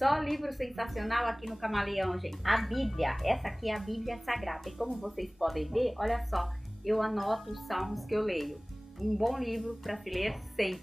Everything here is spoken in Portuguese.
Só livro sensacional aqui no Camaleão, gente. A Bíblia, essa aqui é a Bíblia Sagrada. E como vocês podem ver, olha só, eu anoto os salmos que eu leio. Um bom livro para se ler sempre.